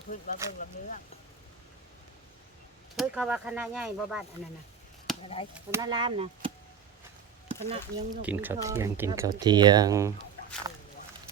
บ่พึ่งมาเบิ่งลำเนื้อเฮ้ยเขาว่าคณะใหญ่บ่บ้านอันนั้นน่ะอะไรคณะรามนะคณะยังอยู่กินข้าวเที่ยงกินข้าวเที่ยง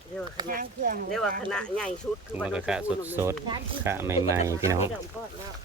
เรียกว่าคณะเครื่องเรียกว่าคณะใหญ่ชุดคือมันก็ว่ากะสดๆกะใหม่ๆพี่น้อง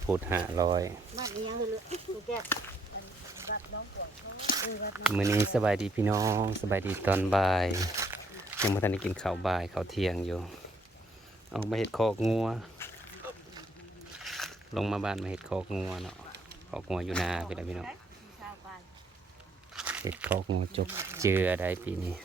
พูดหาร้อยบ้านนี้ยังเหลือลูกแก้ววัดน้องกวางเขาเออวัดนี้มื้อนี้สบายดีพี่น้องสบายดีตอนบ่าย ยังบ่ทันได้กินข้าวบ่ายข้าวเที่ยงอยู่ออกมาเฮ็ดคอกงัว ลงมาบ้านมาเฮ็ดคอกงัวเนาะคอกงัวอยู่นาพี่น้องพี่น้องชาวบ้านเฮ็ดคอกงัวจกเจือได้ปีนี้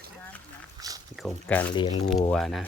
โครงการเลี้ยงวัวนะ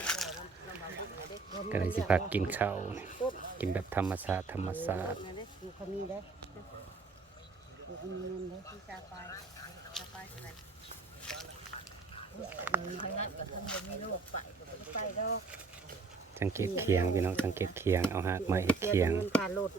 ก็เลยสิพักกินข้าวกินแบบธรรมชาติธรรมชาติเขามีได้อยู่เขามีเงินได้ที่ชาวบ้านชาวบ้านอะไรทานั้นก็ทั้งบ่มีโรคไปก็บ่ได้ไปดอก สังเกตเคียงพี่น้องสังเกตเคียงเอาหากไม้เฮ็ดเสียเคียงเงินค่ารถ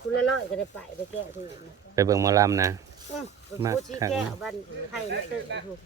คุณละร้อยก็ได้ไปได้แก้ถูกนะไปเบิ่งหมอลำนะ อืมมาผู้ชี้แก้วบ้านไทยนะตึกถูก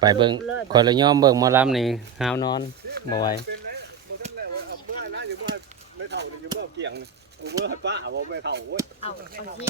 ไปเบิ่งคอยละยอมเบิ่งหมอลำนี่ห้าวนอนบ่ไหวเป็นไรบ่ทันแล้วเอาเมื่อนะอยู่เมื่อไม่เท่านี่อยู่เมื่อเกี่ยงนี่เอาเมื่อให้ป้าบ่ไม่เท่าโอ้ยเอาบางที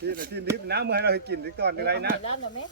ที่น่ะที่นิดนะเมื่อให้เราให้กินสักก่อนได้ไรนะ แล้วนะแม่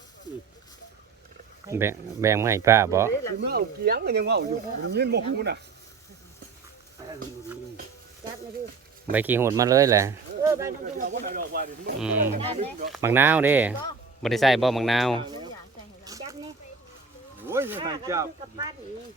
แบ่งแบ่งมาให้ป้าบ่เมื่อเอาเกี่ยงก็ยังว่าอยู่ได้ยินบ่ฮู้น่ะจับไม่ดีใบขี้หูดมาเลยแหละเออใบนั้นดูเอาบ่ได้ดอกว่าดิมึงอืมมักนาวเด้บ่ได้ใส่บ่มักนาวจับนี่โอ้ยยังป้าใส่ก็จับซื้อกับปั้นนี่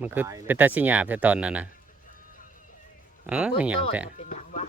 มันคือเป็นตาสิหยาบแต่ตอนนั้นน่ะเออหยาบแต่เป็นหยังวะ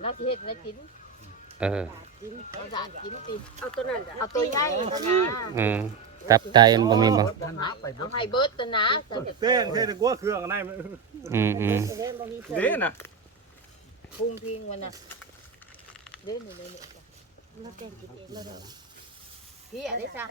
แล้วที่เฮ็ดแล้วกินเออกินเอาสารกินติเอาตัวนั้นเอาตัวใหญ่ตัวนะอืม ตับไตมันบ่มีบ่เอาให้เบิดตัวนะเต้งเท่ตะกัวเครื่องในมันอืมอืมเล่นบ่มีเพื่อนเด้น่ะพุงพิงมันน่ะเด้นี่เลยนี่เราแต่งกินเองเราเด้อพี่อะได้จ้ะ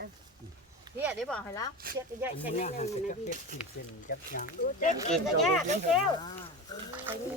พี่อะได้บอกให้แล้วเช็ดใหญ่ใช่ไหมนึงนะพี่เป็นกับหยังเต้นกินก็ยากได้แก้ว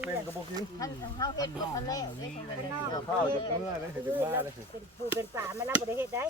เป็นกระบอกกินท่านเฮาเฮ็ดบ่ทันแล้วเด้ทำไมได้เอาข้าวจากเมื่อเลยถึงมาเลยเป็นปูเป็นป่ามาแล้วบ่ได้เฮ็ดได้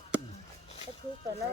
ถ้าคือตัวแล้ว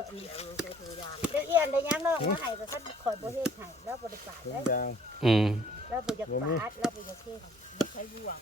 ได้เอียนได้ยังเนาะมาให้ก็คันขอยบ่เฮ็ดให้แล้วบ่ได้ปาดทุได้กอย่างอืมแล้วบ่จะปาดแล้วบ่จะเฮ็ดไม่ใช่บ่วง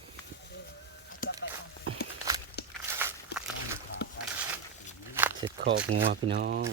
เสร็จคอกงัวพี่น้อง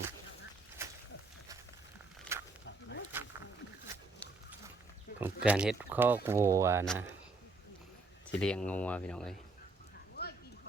โครงการเฮ็ดคอกวัวนะสิเลี้ยงงัวพี่น้องเอ้ย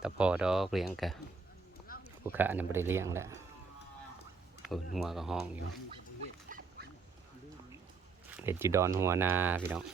ตะพอดอกเลี้ยงกะ ผู้ค้านี่บ่ได้เลี้ยงแล้วโอ้ยงัวก็ห้องอยู่เฮ็ดอยู่ดอนหัวนาพี่น้อง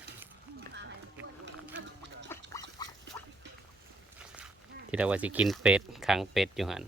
ที่เราว่าสิกินเป็ดคางเป็ดอยู่หัน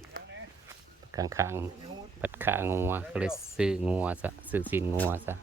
ข้างข้างปัดขางัวก็เลยซื้องัวซะซื้อสินงัวซะ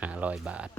ห้าร้อยบาท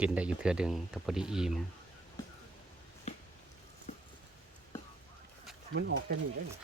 กินได้อยู่เทือดึงกับพอดีอิ่ม มันออกจะหนีได้หนิ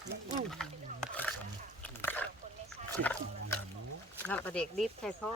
เราก็เด็กดิบใช่พ่อ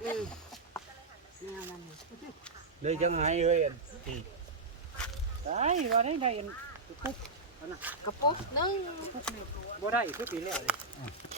แนวมันเลยจังไงเอ้ยได้ว่าได้ได้กระปุกนึงบ่ได้คือปีแล้ว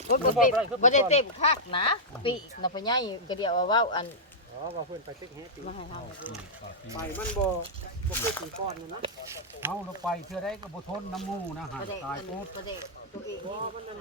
บ่บ่เต็มบ่ได้เต็มคักนะปีกน่ะพ่อใหญ่ก็เดียวว่าเว้าอัน อ๋อว่าเพิ่นไปติ๊กแฮตีมาให้เฮาไปมันบ่บ่คือปีก้อนนะนะเฮาลงไปเทื่อใดก็บ่ทนน้ำมูนะหาบ่ได้ตายอันปุ๊บบ่ได้ตัวเองนี่มันนั่น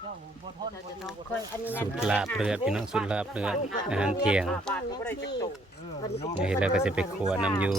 เจ้าบ่ทนบ่อยู่บ่ค่อยอันนี้สุดลาบเลือดพี่น้องสุดลาบเลือดอาหารเที่ยงบ้านก็บ่ได้จักโตเออน้องนี่แล้วก็จะไปครัวน้ำอยู่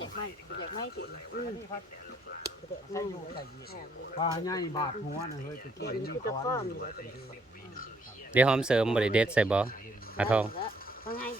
อยากให้อยากให้ติอืมใส่อยู่ใส่อยู่ปลาใหญ่บาดหัวน่ะเฮ้ยตะกี้กินนี่คือคตะอนก้อมเดี๋ยวหอมเสริมบริเด็ดใส่บ่อาทองเ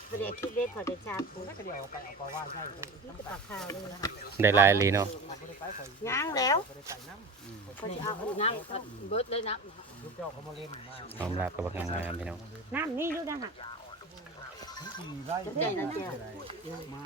พราะไงประเดี๋ยวคิดเล็กขอจะชาปูก็เดี๋ยวเอาไปเอาปลาว่ายใช่ที่จะปากข้าวเลยนะได้หลายลีเนาะบ่ได้ไปข่อยย่างแล้วบ่ได้ไปน้ำเขาจะเอาอันน้น้ำเบิดเลยน้ำลูกเจ้าเขามาเล่นมาหอมลาบกับบักงามๆพี่น้องำน้ำนี่ดูนะฮะสี่ไร่ใหญ่นะเจ้ามา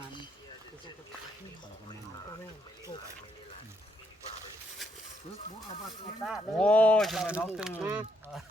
โอ้ยทำไมน้องตื่น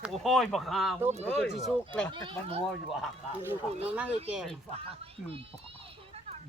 โอ้ยบักฮาตุ้มก็จะชุกเลยมันมัวอยู่อะอยู่หุ่นน้องมาเลยแกหมื่นปอ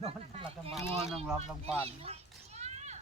นอนหลับกันมานอนนั่งรับนั่งปั่น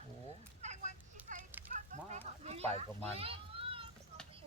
โอ้มาไปกับมัน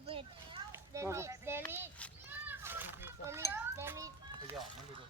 เดลี่เดลี่เดลี่เดลี่ไปหยอกมันดีกว่า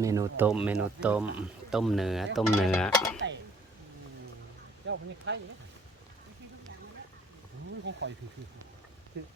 เมนูต้มเมนูต้ม ต้มเนื้อต้มเนื้อเจ้ามันยังไข่เนี่ยเขาคอยถือถือ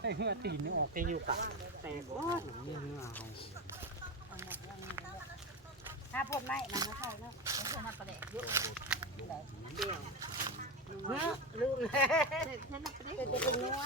ไอ้เหือตีนออกไปอยู่กับแต่ก็นี่เหือเอาถ้าพ่นไม้นำมาใส่เนาะเพิ่นประเดกอยู่เฮ้อลืมเป็นแต่ เป็นนัว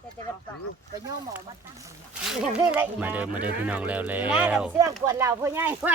เป็นแต่ละปากไปโยมหมอมาตั้งนี่แหละอีมาเดิมมาเดิมพี่น้องแล้วแล้น่าเราวเสื่อมกวนเราพ่อใหญ่ไว้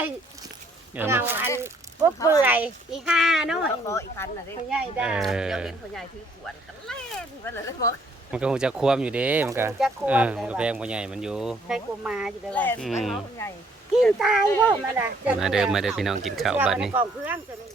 เออมาเราอันพวกเปื่อยอีห้าเนาะบ่อีกคันน่ะเด้พ่อใหญ่เอได้เดี๋ยวอเห็นพ่อใหญ่ถือขวดกันแล่นไปเลยบอกมันก็คงจะควมอยู่เด้มันก็จะควเอรอมันก็แพงบ่ใหญ่มันอยู่ ใครกูมาอยู่ได้เลแล่ยนไปเนาะพ่อใหญ่กินตายบ่มาล่ะมาเดิมมาเดิมพี่น้องกินข้าวบัดนี้กล่องเครื่องจะนี่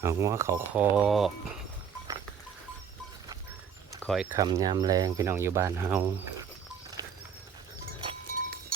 เอาหัวเขาคอก คอยคำยามแรงพี่น้องอยู่บ้านเฮา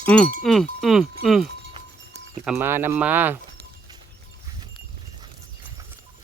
อืมอืมอืมอืมนำมานำมา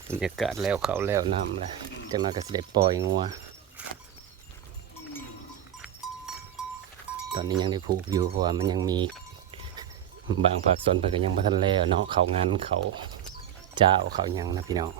บรรยากาศแล้วเขาแล้วนำเลยจะมากระสิได้ปล่อยงัว ตอนนี้ยังได้ผูกอยู่เพราะว่ามันยังมีบางภาคส่วนเพิ่นก็ยังบ่ทันแล้วเนาะเขางานเขาเจ้าเขาหยังนะพี่น้อง